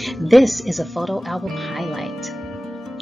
This is a photo album highlight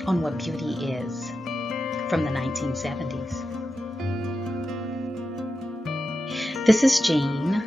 on what beauty is from the 1970s. This is Jean.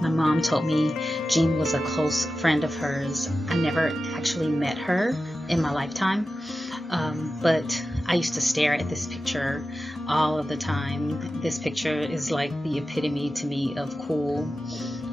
My mom told me Jean was a close friend of hers. I never actually met her in my lifetime, um, but I used to stare at this picture all of the time. This picture is like the epitome to me of cool,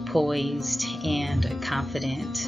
poised, and confident.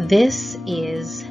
This is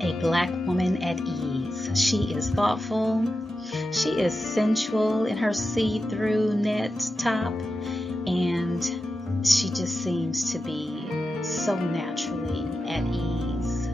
a black woman at ease. She is thoughtful. She is sensual in her see through net top, and she just seems to be so naturally at ease.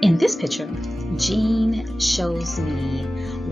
In this picture, Jean shows me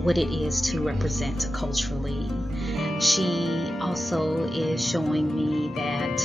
what it is to represent culturally. She also is showing me that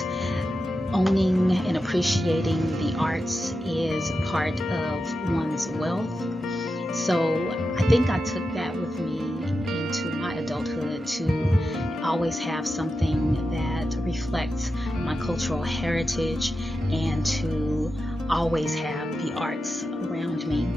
owning and appreciating the arts is part of one's wealth. So I think I took that with me into my adulthood to always have something that reflects my cultural heritage and to always have the arts around me.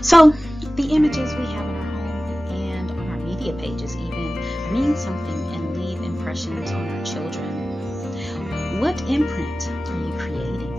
So the images we have media pages even mean something and leave impressions on our children. What imprint are you creating?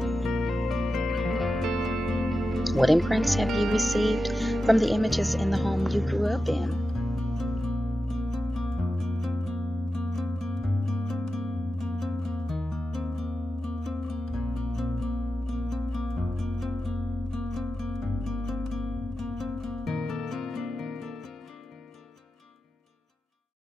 What imprints have you received from the images in the home you grew up in?